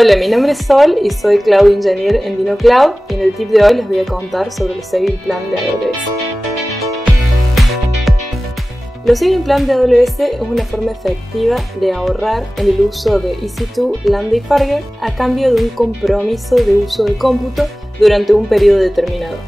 Hola, mi nombre es Sol y soy Cloud Engineer en DinoCloud y en el tip de hoy les voy a contar sobre el Saving Plan de AWS. Los Saving Plan de AWS es una forma efectiva de ahorrar en el uso de EC2, Lambda y Fargate a cambio de un compromiso de uso de cómputo durante un periodo determinado.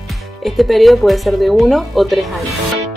Este periodo puede ser de 1 o 3 años.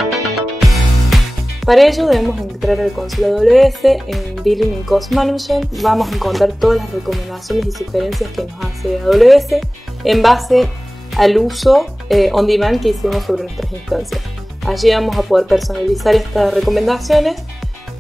Para ello debemos entrar al console AWS en Billing and Cost Management. Vamos a encontrar todas las recomendaciones y sugerencias que nos hace AWS en base al uso eh, on demand que hicimos sobre nuestras instancias. Allí vamos a poder personalizar estas recomendaciones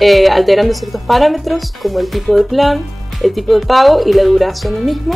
eh, alterando ciertos parámetros como el tipo de plan, el tipo de pago y la duración del mismo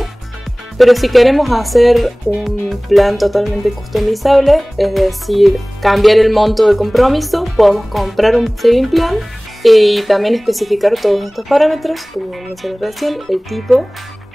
pero si queremos hacer un plan totalmente customizable, es decir, cambiar el monto de compromiso, podemos comprar un saving plan y también especificar todos estos parámetros, como mencioné recién, el tipo,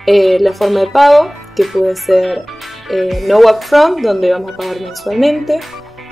eh, la forma de pago, que puede ser eh, no upfront, donde vamos a pagar mensualmente,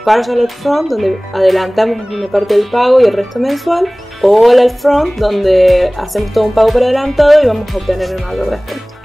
partial upfront, donde adelantamos una parte del pago y el resto mensual, o all upfront, donde hacemos todo un pago por adelantado y vamos a obtener el mayor descuento.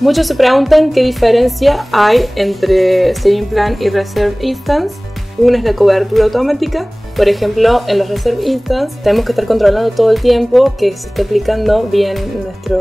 Muchos se preguntan qué diferencia hay entre Saving Plan y Reserve Instance. Una es la cobertura automática. Por ejemplo, en los Reserve Instance tenemos que estar controlando todo el tiempo que se esté aplicando bien nuestra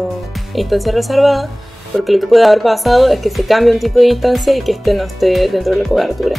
instancia reservada, porque lo que puede haber pasado es que se cambie un tipo de instancia y que este no esté dentro de la cobertura.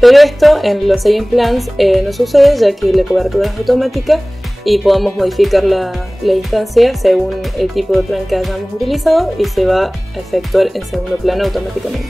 Pero esto en los saving plans eh, no sucede ya que la cobertura es automática y podemos modificar la, instancia según el tipo de plan que hayamos utilizado y se va a efectuar en segundo plano automáticamente.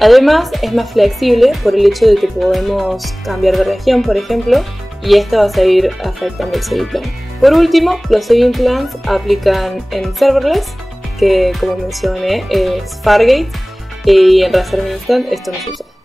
Además es más flexible por el hecho de que podemos cambiar de región, por ejemplo, y esta va a seguir afectando el saving plan. Por último, los saving plans aplican en serverless, que como mencioné es Fargate, y en Reserve Instant esto no se usa.